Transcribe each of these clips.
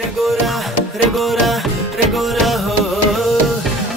रे गोरा रे गोरा रे गोरा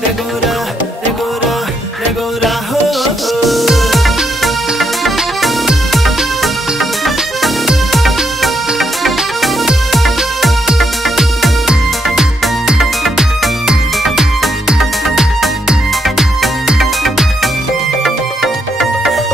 रे गोरा रे गोरा रे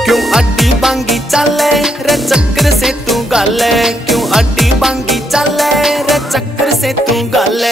क्यों अड्डी बांगी चले? रे चक्कर से तू गाले। क्यों अड्डी बांगी चले रे चक्कर से तू गाले।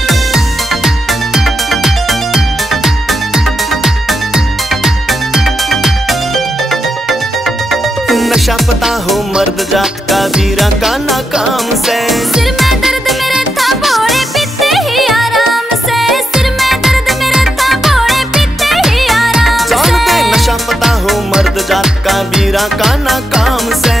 नशा पता हो मर्द जात का वीरा का नाकाम से। सिर में दर्द मेरे था भोरे पीते ही आराम से। सिर में दर्द मेरे था भोरे पीते ही आराम से। नशा पता हो मर्द जात का वीरा का नाकाम से।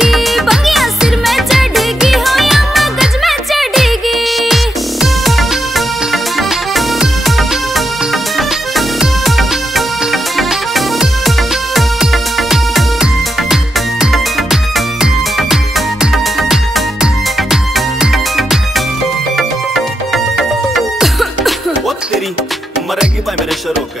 मरेगी भाई मेरे शरों के।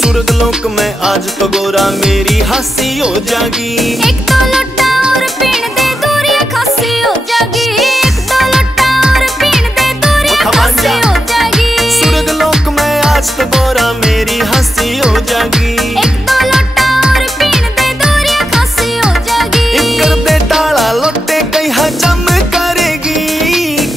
सूरत लोक में आज तो गोरा मेरी हँसी हो जागी एक तो लोटा और पीण दे दूरी खांसी हो जागी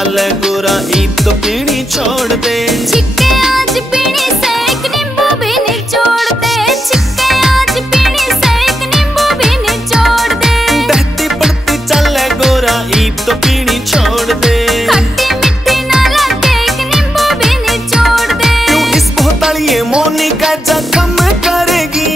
चल गोरा ईद तो पीनी छोड़ दे। छिक्के आज पीने से एक नींबू भी निचोड़ दे। छिक्के आज पीने से एक नींबू भी निचोड़ दे। दहती पड़ती चल गोरा ईद तो पीनी छोड़ दे। खट्टी मिट्टी ना लगे एक नींबू भी निचोड़ दे। क्यों इस भोतड़िए मोनी का जख्म करेगी?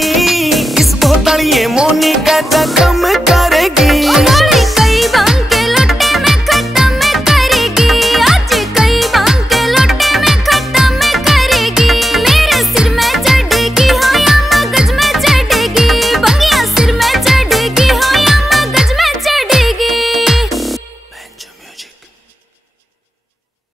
इस भोतड़िए मोनी का जख्म करेगी